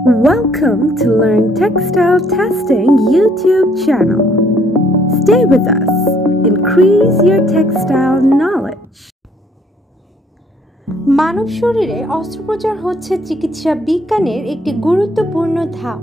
Welcome to Learn Textile Testing YouTube channel. Stay with us. Increase your textile knowledge. মানব শরীরে অস্ত্রোপচার হচ্ছে চিকিৎসা বিজ্ঞানের একটি গুরুত্বপূর্ণ ধাপ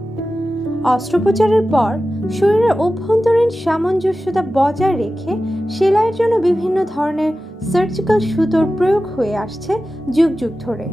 অস্ত্রোপচারের পর শরীরের অভ্যন্তরীণ সামঞ্জস্যতা বজায় রেখে সেলাইয়ের জন্য বিভিন্ন ধরনের সার্জিক্যাল সুতোর প্রয়োগ হয়ে আসছে যুগ যুগ ধরে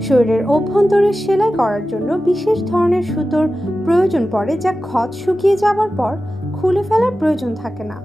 শরীরের অভ্যন্তরে সেলাই করার জন্য বিশেষ ধরনের সুতোর প্রয়োজন পড়ে যা খত শুকিয়ে যাবার পর খুলে ফেলার প্রয়োজন থাকে না।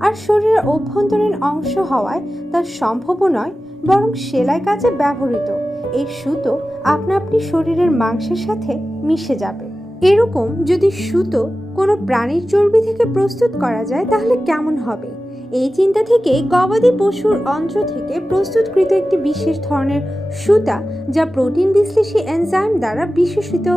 আর শরীরের অভ্যন্তরীণ অংশ হওয়ায় তা সম্ভবও নয়, বরং সেলাই কাজে ব্যবহৃত। এই সুতো আপনা আপনি শরীরের মাংসের সাথে মিশে যাবে। এরকম যদি সুতো কোনো প্রাণীর চর্বি থেকে প্রস্তুত করা যায়, তাহলে কেমন হবে? এই চিন্তা থেকে গবাদি পশুর অন্ত্র থেকে প্রস্তুতকৃত একটি বিশেষ ধরনের সুতা, যা প্রোটিন বিশ্লেষী এনজাইম দ্বারা বিশেষিত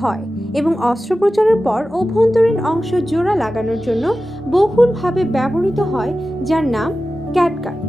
হয় এবং অস্ত্রোপচারের পর অভ্যন্তরীণ অংশ জোড়া লাগানোর জন্য বহুলভাবে ব্যবহৃত হয়, যার নাম ক্যাটকাট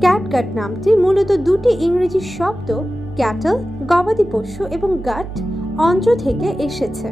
ক্যাটগাট নামটি মূলত দুটি ইংরেজি শব্দ, ক্যাটল, গবাদি পশু এবং গাট অন্ত্র থেকে এসেছে।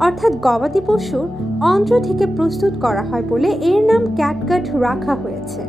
অর্থাৎ গবাদি পশুর অন্ত্র থেকে প্রস্তুত করা হয় বলে এর নাম ক্যাটগাট রাখা হয়েছে।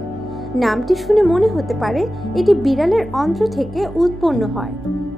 নামটি শুনে মনে হতে পারে এটি বিড়ালের অন্ত্র থেকে উৎপন্ন হয়।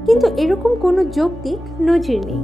কিন্তু এরকম কোনো যৌক্তিক নজির নেই।